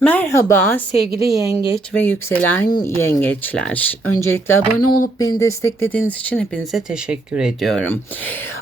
Merhaba sevgili yengeç ve yükselen yengeçler. Öncelikle abone olup beni desteklediğiniz için hepinize teşekkür ediyorum.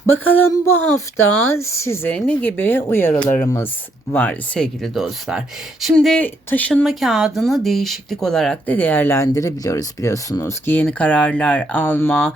Bakalım bu hafta size ne gibi uyarılarımız var sevgili dostlar. Şimdi taşınma kağıdını değişiklik olarak da değerlendirebiliyoruz biliyorsunuz ki yeni kararlar alma,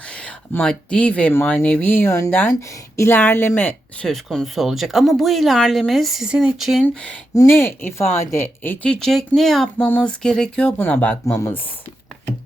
maddi ve manevi yönden ilerleme söz konusu olacak. Ama bu ilerleme sizin için ne ifade edecek, ne yapmamız gerekiyor buna bakmamız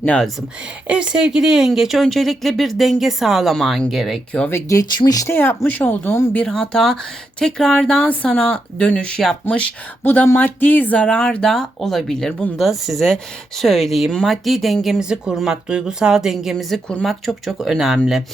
lazım. Evet sevgili yengeç öncelikle bir denge sağlaman gerekiyor ve geçmişte yapmış olduğum bir hata tekrardan sana dönüş yapmış. Bu da maddi zarar da olabilir. Bunu da size söyleyeyim. Maddi dengemizi kurmak, duygusal dengemizi kurmak çok çok önemli.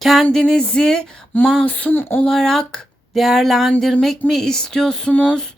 Kendinizi masum olarak değerlendirmek mi istiyorsunuz?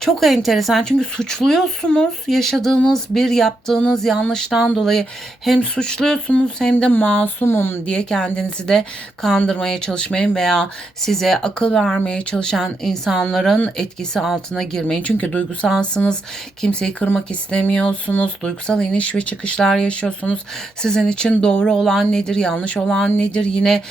Çok enteresan çünkü suçluyorsunuz yaşadığınız bir yaptığınız yanlıştan dolayı hem suçluyorsunuz hem de masumum diye kendinizi de kandırmaya çalışmayın veya size akıl vermeye çalışan insanların etkisi altına girmeyin. Çünkü duygusalsınız, kimseyi kırmak istemiyorsunuz, duygusal iniş ve çıkışlar yaşıyorsunuz. Sizin için doğru olan nedir, yanlış olan nedir? Yine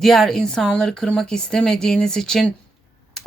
diğer insanları kırmak istemediğiniz için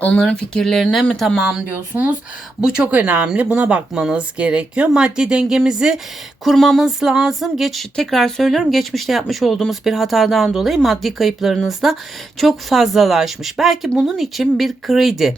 Onların fikirlerine mi tamam diyorsunuz? Bu çok önemli. Buna bakmanız gerekiyor. Maddi dengemizi kurmamız lazım. Geç tekrar söylüyorum. Geçmişte yapmış olduğumuz bir hatadan dolayı maddi kayıplarınız da çok fazlalaşmış. Belki bunun için bir kredi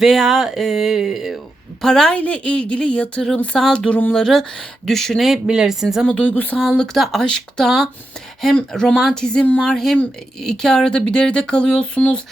veya e, parayla ilgili yatırımsal durumları düşünebilirsiniz ama duygusallıkta, aşkta hem romantizm var hem iki arada bir derede kalıyorsunuz.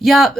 Ya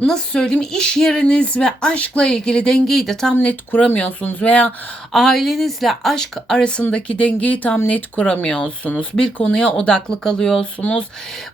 nasıl söyleyeyim iş yeriniz ve aşkla ilgili dengeyi de tam net kuramıyorsunuz veya ailenizle aşk arasındaki dengeyi tam net kuramıyorsunuz. Bir konuya odaklı kalıyorsunuz.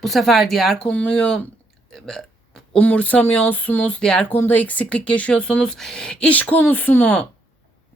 Bu sefer diğer konuyu umursamıyorsunuz. Diğer konuda eksiklik yaşıyorsunuz. İş konusunu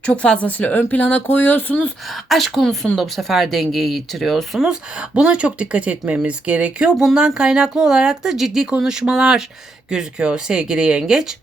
çok fazlasıyla ön plana koyuyorsunuz. Aşk konusunda bu sefer dengeyi yitiriyorsunuz. Buna çok dikkat etmemiz gerekiyor. Bundan kaynaklı olarak da ciddi konuşmalar gözüküyor sevgili yengeç.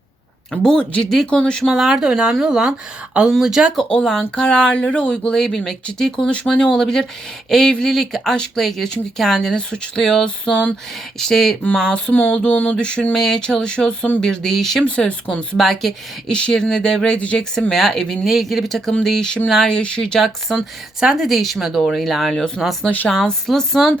Bu ciddi konuşmalarda önemli olan alınacak olan kararları uygulayabilmek. Ciddi konuşma ne olabilir? Evlilik, aşkla ilgili çünkü kendini suçluyorsun. İşte masum olduğunu düşünmeye çalışıyorsun. Bir değişim söz konusu. Belki iş yerini devredeceksin veya evinle ilgili bir takım değişimler yaşayacaksın. Sen de değişime doğru ilerliyorsun. Aslında şanslısın.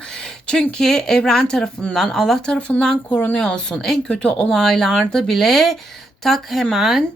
Çünkü evren tarafından, Allah tarafından korunuyorsun. En kötü olaylarda bile tak hemen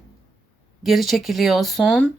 geri çekiliyorsun.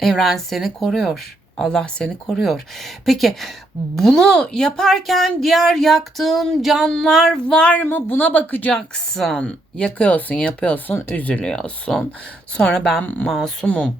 Evren seni koruyor. Allah seni koruyor. Peki bunu yaparken diğer yaktığın canlar var mı? Buna bakacaksın. Yakıyorsun, yapıyorsun, üzülüyorsun. Sonra ben masumum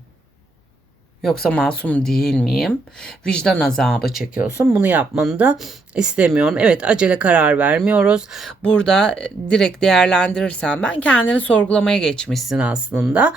Yoksa masum değil miyim? Vicdan azabı çekiyorsun. Bunu yapmanı da istemiyorum. Evet acele karar vermiyoruz. Burada direkt değerlendirirsen ben kendini sorgulamaya geçmişsin aslında.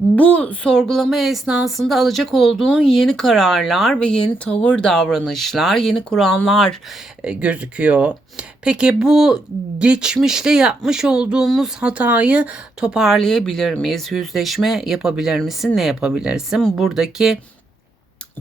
Bu sorgulama esnasında alacak olduğun yeni kararlar ve yeni tavır davranışlar, yeni kurallar e, gözüküyor. Peki bu geçmişte yapmış olduğumuz hatayı toparlayabilir miyiz? Yüzleşme yapabilir misin? Ne yapabilirsin? Buradaki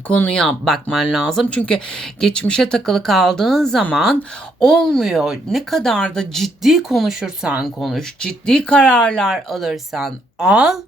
konuya bakman lazım. Çünkü geçmişe takılı kaldığın zaman olmuyor. Ne kadar da ciddi konuşursan konuş, ciddi kararlar alırsan al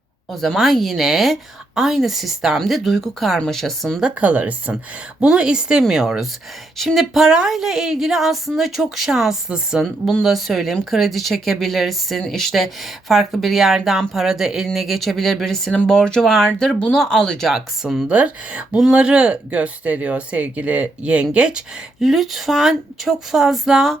o zaman yine aynı sistemde duygu karmaşasında kalırsın. Bunu istemiyoruz. Şimdi parayla ilgili aslında çok şanslısın. Bunu da söyleyeyim. Kredi çekebilirsin. İşte farklı bir yerden para da eline geçebilir. Birisinin borcu vardır. Bunu alacaksındır. Bunları gösteriyor sevgili yengeç. Lütfen çok fazla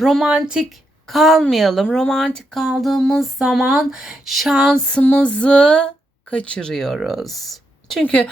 romantik kalmayalım. Romantik kaldığımız zaman şansımızı kaçırıyoruz. Çünkü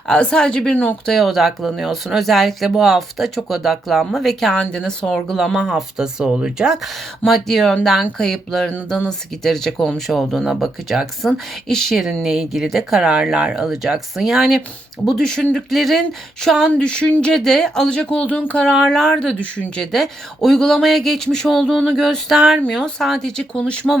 sadece bir noktaya odaklanıyorsun. Özellikle bu hafta çok odaklanma ve kendini sorgulama haftası olacak. Maddi yönden kayıplarını da nasıl giderecek olmuş olduğuna bakacaksın. İş yerinle ilgili de kararlar alacaksın. Yani bu düşündüklerin şu an düşüncede, alacak olduğun kararlar da düşüncede. Uygulamaya geçmiş olduğunu göstermiyor. Sadece konuşma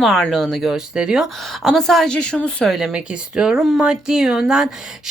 varlığını gösteriyor. Ama sadece şunu söylemek istiyorum. Maddi yönden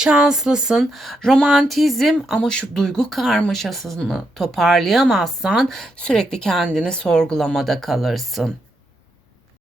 şanslısın. Romantizm ama şu duygu karmaşasını toparlayamazsan sürekli kendini sorgulamada kalırsın.